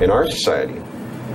In our society,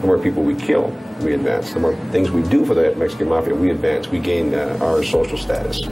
the more people we kill, we advance. The more things we do for the Mexican mafia, we advance. We gain uh, our social status.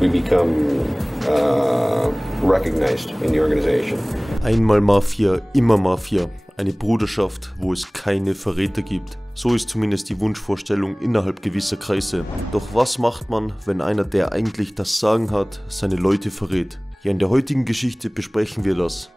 We become uh, recognized in the organization. Einmal Mafia, immer Mafia. Eine Bruderschaft, wo es keine Verräter gibt. So ist zumindest die Wunschvorstellung innerhalb gewisser Kreise. Doch was macht man, wenn einer, der eigentlich das Sagen hat, seine Leute verrät? Ja, in der heutigen Geschichte besprechen wir das.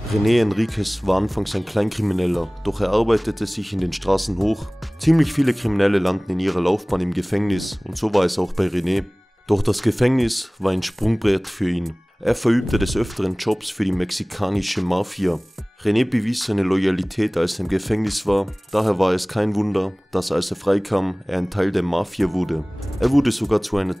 René Enriquez war anfangs ein Kleinkrimineller, doch er arbeitete sich in den Straßen hoch. Ziemlich viele Kriminelle landen in ihrer Laufbahn im Gefängnis und so war es auch bei René. Doch das Gefängnis war ein Sprungbrett für ihn. Er verübte des Öfteren Jobs für die mexikanische Mafia. René bewies seine Loyalität, als er im Gefängnis war, daher war es kein Wunder, dass als er freikam, er ein Teil der Mafia wurde. Er wurde sogar zu einer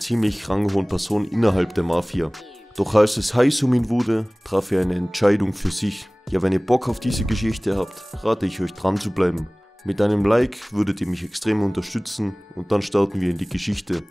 ziemlich ranghohen Person innerhalb der Mafia. Doch als es heiß um ihn wurde, traf er eine Entscheidung für sich. Ja, wenn ihr Bock auf diese Geschichte habt, rate ich euch dran zu bleiben. Mit einem Like würdet ihr mich extrem unterstützen und dann starten wir in die Geschichte.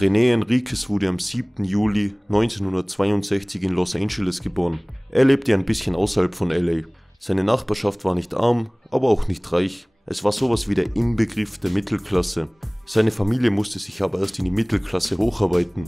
René Enriquez wurde am 7. Juli 1962 in Los Angeles geboren. Er lebte ein bisschen außerhalb von LA. Seine Nachbarschaft war nicht arm, aber auch nicht reich. Es war sowas wie der Inbegriff der Mittelklasse. Seine Familie musste sich aber erst in die Mittelklasse hocharbeiten.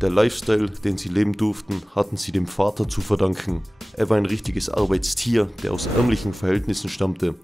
Der Lifestyle, den sie leben durften, hatten sie dem Vater zu verdanken. Er war ein richtiges Arbeitstier, der aus ärmlichen Verhältnissen stammte.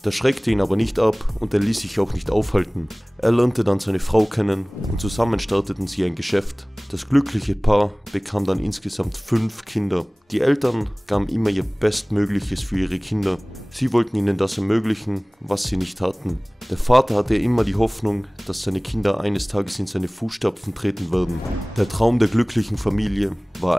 Das schreckte ihn aber nicht ab und er ließ sich auch nicht aufhalten. Er lernte dann seine Frau kennen und zusammen starteten sie ein Geschäft. Das glückliche Paar bekam dann insgesamt fünf Kinder. Die Eltern gaben immer ihr Bestmögliches für ihre Kinder. Sie wollten ihnen das ermöglichen, was sie nicht hatten. Der Vater hatte immer die Hoffnung, dass seine Kinder eines Tages in seine Fußstapfen treten würden. Der Traum der glücklichen Familie war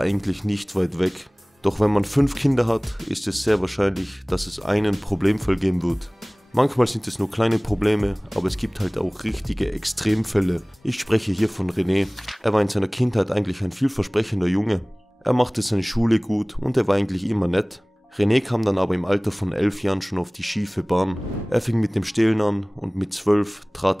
eigentlich nicht weit weg. Doch wenn man fünf Kinder hat, ist es sehr wahrscheinlich, dass es einen Problemfall geben wird. Manchmal sind es nur kleine Probleme, aber es gibt halt auch richtige Extremfälle. Ich spreche hier von René. Er war in seiner Kindheit eigentlich ein vielversprechender Junge. Er machte seine Schule gut und er war eigentlich immer nett. René kam dann aber im Alter von elf Jahren schon auf die schiefe Bahn. Er fing mit dem Stehlen an und mit zwölf trat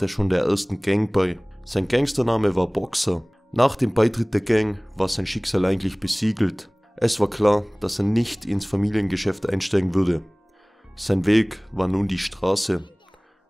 er schon der ersten Gang bei. Sein Gangstername war Boxer. Nach dem Beitritt der Gang war sein Schicksal eigentlich besiegelt. Es war klar, dass er nicht ins Familiengeschäft einsteigen würde. Sein Weg war nun die Straße.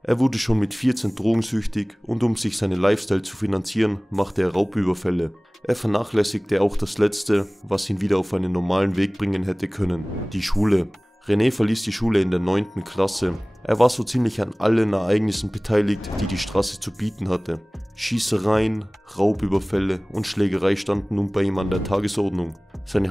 Er wurde schon mit 14 drogensüchtig und um sich seinen Lifestyle zu finanzieren, machte er Raubüberfälle. Er vernachlässigte auch das Letzte, was ihn wieder auf einen normalen Weg bringen hätte können, die Schule. René verließ die Schule in der 9. Klasse. Er war so ziemlich an allen Ereignissen beteiligt, die die Straße zu bieten hatte. Schießereien, Raubüberfälle und Schlägerei standen nun bei ihm an der Tagesordnung. Seine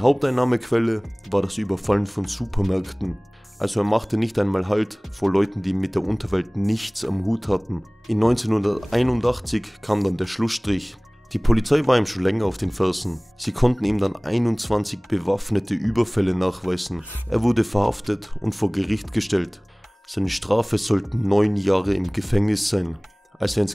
Haupteinnahmequelle war das Überfallen von Supermärkten. Also er machte nicht einmal Halt vor Leuten, die mit der Unterwelt nichts am Hut hatten. In 1981 kam dann der Schlussstrich. Die Polizei war ihm schon länger auf den Fersen. Sie konnten ihm dann 21 bewaffnete Überfälle nachweisen. Er wurde verhaftet und vor Gericht gestellt. Seine Strafe sollten neun Jahre im Gefängnis sein. Als er ins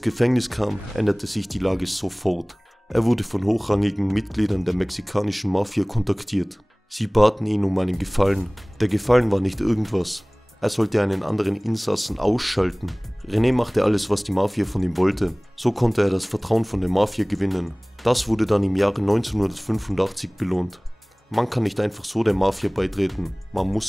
Gefängnis kam, änderte sich die Lage sofort. Er wurde von hochrangigen Mitgliedern der mexikanischen Mafia kontaktiert. Sie baten ihn um einen Gefallen. Der Gefallen war nicht irgendwas. Er sollte einen anderen Insassen ausschalten. René machte alles, was die Mafia von ihm wollte. So konnte er das Vertrauen von der Mafia gewinnen. Das wurde dann im Jahre 1985 belohnt. Man kann nicht einfach so der Mafia beitreten, man muss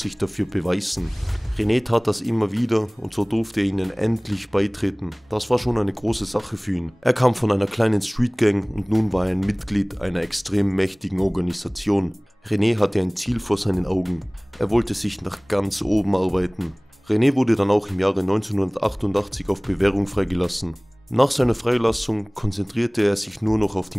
sich dafür beweisen. René tat das immer wieder und so durfte er ihnen endlich beitreten. Das war schon eine große Sache für ihn. Er kam von einer kleinen Streetgang und nun war er ein Mitglied einer extrem mächtigen Organisation. René hatte ein Ziel vor seinen Augen. Er wollte sich nach ganz oben arbeiten. René wurde dann auch im Jahre 1988 auf Bewährung freigelassen. Nach seiner Freilassung konzentrierte er sich nur noch auf die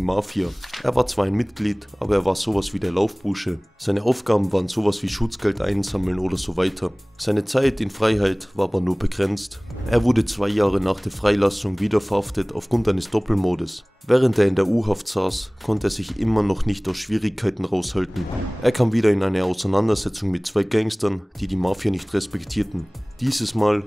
Mafia. Er war zwar ein Mitglied, aber er war sowas wie der Laufbursche. Seine Aufgaben waren sowas wie Schutzgeld einsammeln oder so weiter. Seine Zeit in Freiheit war aber nur begrenzt. Er wurde zwei Jahre nach der Freilassung wieder verhaftet aufgrund eines Doppelmodes. Während er in der U-Haft saß, konnte er sich immer noch nicht aus Schwierigkeiten raushalten. Er kam wieder in eine Auseinandersetzung mit zwei Gangstern, die die Mafia nicht respektierten. Dieses Mal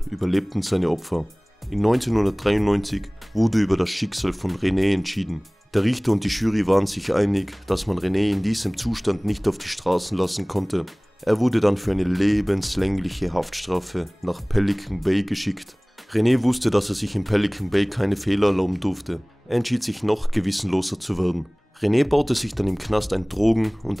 überlebten seine Opfer. In 1993 wurde über das Schicksal von René entschieden. Der Richter und die Jury waren sich einig, dass man René in diesem Zustand nicht auf die Straßen lassen konnte. Er wurde dann für eine lebenslängliche Haftstrafe nach Pelican Bay geschickt. René wusste, dass er sich in Pelican Bay keine Fehler erlauben durfte. Er entschied sich noch gewissenloser zu werden. René baute sich dann im Knast ein Drogen- und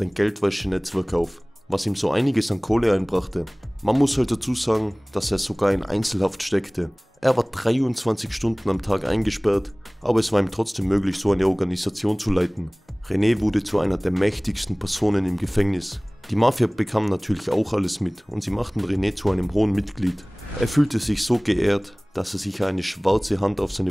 ein Geldwäschenetzwerk auf, was ihm so einiges an Kohle einbrachte. Man muss halt dazu sagen, dass er sogar in Einzelhaft steckte. Er war 23 Stunden am Tag eingesperrt, aber es war ihm trotzdem möglich, so eine Organisation zu leiten. René wurde zu einer der mächtigsten Personen im Gefängnis. Die Mafia bekam natürlich auch alles mit und sie machten René zu einem hohen Mitglied. Er fühlte sich so geehrt, dass er sich eine schwarze Hand auf seine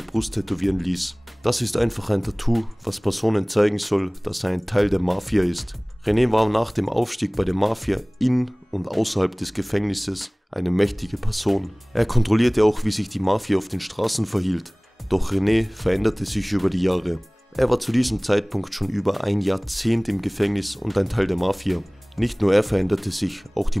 Brust tätowieren ließ. Das ist einfach ein Tattoo, was Personen zeigen soll, dass er ein Teil der Mafia ist. René war nach dem Aufstieg bei der Mafia in und außerhalb des Gefängnisses eine mächtige Person. Er kontrollierte auch, wie sich die Mafia auf den Straßen verhielt. Doch René veränderte sich über die Jahre. Er war zu diesem Zeitpunkt schon über ein Jahrzehnt im Gefängnis und ein Teil der Mafia. Nicht nur er veränderte sich, auch die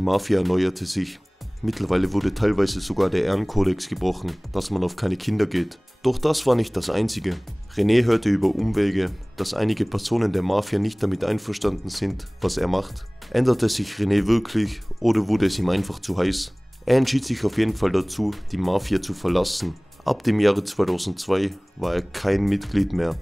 Mafia erneuerte sich. Mittlerweile wurde teilweise sogar der Ehrenkodex gebrochen, dass man auf keine Kinder geht. Doch das war nicht das Einzige. René hörte über Umwege, dass einige Personen der Mafia nicht damit einverstanden sind, was er macht. Änderte sich René wirklich oder wurde es ihm einfach zu heiß? Er entschied sich auf jeden Fall dazu, die Mafia zu verlassen. Ab dem Jahre 2002 war er kein Mitglied mehr.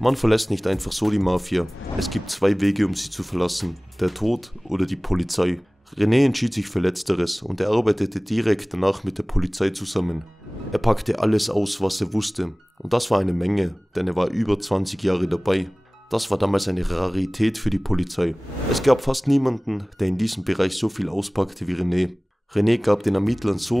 Man verlässt nicht einfach so die Mafia. Es gibt zwei Wege, um sie zu verlassen. Der Tod oder die Polizei. René entschied sich für letzteres und er arbeitete direkt danach mit der Polizei zusammen. Er packte alles aus, was er wusste. Und das war eine Menge, denn er war über 20 Jahre dabei. Das war damals eine Rarität für die Polizei. Es gab fast niemanden, der in diesem Bereich so viel auspackte wie René. René gab den Ermittlern so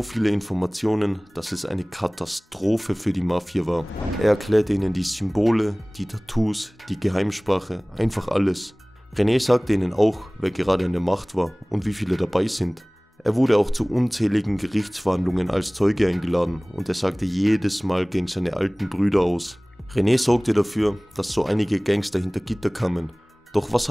viele Informationen, dass es eine Katastrophe für die Mafia war. Er erklärte ihnen die Symbole, die Tattoos, die Geheimsprache, einfach alles. René sagte ihnen auch, wer gerade an der Macht war und wie viele dabei sind. Er wurde auch zu unzähligen Gerichtsverhandlungen als Zeuge eingeladen und er sagte jedes Mal gegen seine alten Brüder aus. René sorgte dafür, dass so einige Gangster hinter Gitter kamen doch was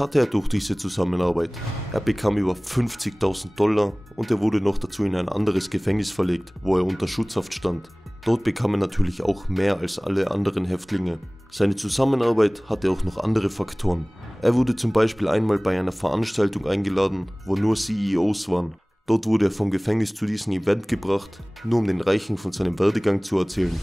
hatte er durch diese Zusammenarbeit? Er bekam über 50.000 Dollar und er wurde noch dazu in ein anderes Gefängnis verlegt, wo er unter Schutzhaft stand. Dort bekam er natürlich auch mehr als alle anderen Häftlinge. Seine Zusammenarbeit hatte auch noch andere Faktoren. Er wurde zum Beispiel einmal bei einer Veranstaltung eingeladen, wo nur CEOs waren. Dort wurde er vom Gefängnis zu diesem Event gebracht, nur um den Reichen von seinem Werdegang zu erzählen.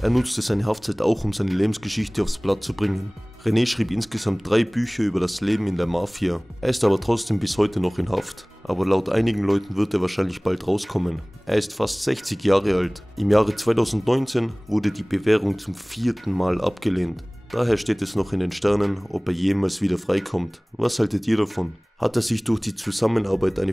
Er nutzte seine Haftzeit auch, um seine Lebensgeschichte aufs Blatt zu bringen. René schrieb insgesamt drei Bücher über das Leben in der Mafia. Er ist aber trotzdem bis heute noch in Haft. Aber laut einigen Leuten wird er wahrscheinlich bald rauskommen. Er ist fast 60 Jahre alt. Im Jahre 2019 wurde die Bewährung zum vierten Mal abgelehnt. Daher steht es noch in den Sternen, ob er jemals wieder freikommt. Was haltet ihr davon? Hat er sich durch die Zusammenarbeit eine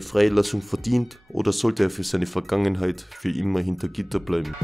Freilassung verdient oder sollte er für seine Vergangenheit für immer hinter Gitter bleiben?